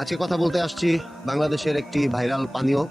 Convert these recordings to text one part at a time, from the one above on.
আজকে কথা বলতে আসছি বাংলাদেশের একটি ভাইরাল পানীয়,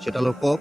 সেটা হলো কোক।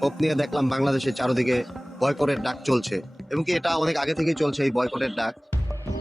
কোক নিয়ে দেখলাম বাংলাদেশের চারদিকে বয়কটের ডাক চলছে। এবং কি এটা অনেক আগে থেকেই চলছে এই বয়কটের ডাক।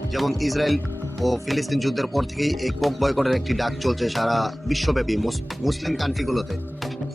যেমন ইসরায়েল ও ফিলিস্তিন যুদ্ধের পর থেকেই এই কোক বয়কটের একটি ডাক চলছে সারা বিশ্বব্যাপী মুস- মুসলিম কান্ট্রিগুলোতে।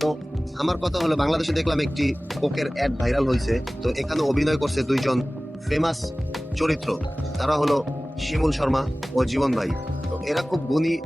তো আমার কথা হলো বাংলাদেশে দেখলাম একটি কোকের অ্যাড ভাইরাল হয়েছে তো এখানে অভিনয় করছে দুইজন ফেমাস চরিত্র। তারা হলো শিমুল শর্মা ও জীবন ভাই। তো এরা খুব গুণী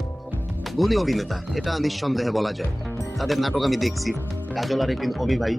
গুণী অভিনেতা, এটা নিঃসন্দেহে বলা যায়। তাদের নাটক আমি দেখছি। কাজল আর একদিন অমি ভাই,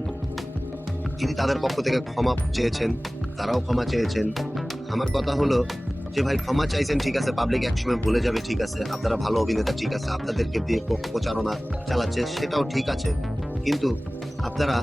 যিনি তাদের পক্ষ থেকে ক্ষমা চেয়েছেন, তারাও ক্ষমা চেয়েছেন। আমার কথা হলো যে, ভাই, ক্ষমা চাইছেন, ঠিক আছে পাবলিক একসময় ভুলে যাবে, ঠিক আছে, আপনারা ভালো অভিনেতা, ঠিক আছে, আপনাদেরকে দিয়ে প্রচারণা চালাচ্ছে, সেটাও ঠিক আছে। কিন্তু আপনারা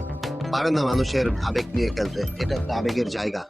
পারেন না মানুষের আবেগ নিয়ে খেলতে, এটা একটা আবেগের জায়গা।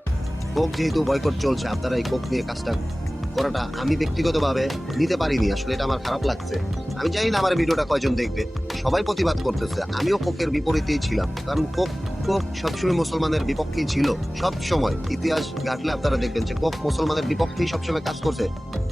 কোক যেহেতু বয়কট চলছে, আপনারা এই কোক নিয়ে কাজটা করাটা আমি ব্যক্তিগতভাবে নিতে পারিনি, আসলে এটা আমার খারাপ লাগছে। আমি জানি না আমার ভিডিওটা কয়জন দেখবে। সবাই প্রতিবাদ করতেছে, আমিও কোকের বিপরীতেই ছিলাম। কারণ কোক কোক সবসময় মুসলমানের বিপক্ষেই ছিল। সব সময় ইতিহাস ঘাটলে আপনারা দেখবেন যে কোক মুসলমানের বিপক্ষেই সবসময় কাজ করছে।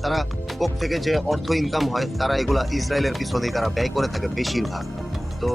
তারা কোক থেকে যে অর্থ ইনকাম হয়, তারা এগুলা ইসরায়েলের পিছনেই তারা ব্যয় করে থাকে বেশিরভাগ। তো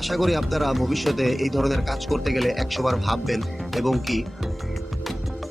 আশা করি আপনারা ভবিষ্যতে এই ধরনের কাজ করতে গেলে একশোবার ভাববেন এবং কি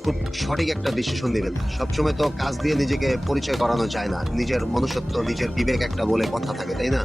খুব সঠিক একটা ডিসিশন নেবেন। সবসময় তো কাজ দিয়ে নিজেকে পরিচয় করানো যায় না। নিজের মনুষ্যত্ব, নিজের বিবেক একটা বলে কথা থাকে, তাই না?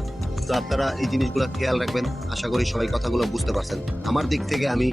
তো আপনারা এই জিনিসগুলো খেয়াল রাখবেন। আশা করি সবাই কথাগুলো বুঝতে পারছেন। আমার দিক থেকে আমি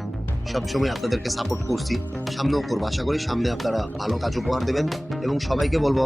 সবসময় আপনাদেরকে সাপোর্ট করছি, সামনেও করব। আশা করি সামনে আপনারা ভালো কাজ উপহার দেবেন এবং সবাইকে বলব,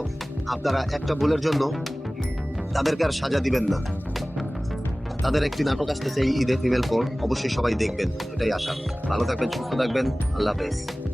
আপনারা একটা ভুলের জন্য তাদেরকে আর সাজা দিবেন না। তাদের একটি নাটক আসতেছে এই ঈদে ফিমেল ফোর অবশ্যই সবাই দেখবেন, এটাই আশা। ভালো থাকবেন, সুস্থ থাকবেন। আল্লাহ হাফেজ।